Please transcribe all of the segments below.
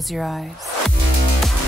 Close your eyes.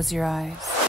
Close your eyes.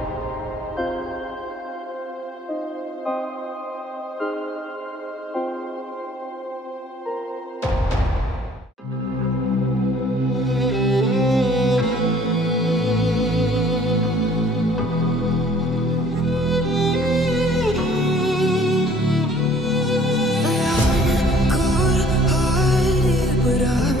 it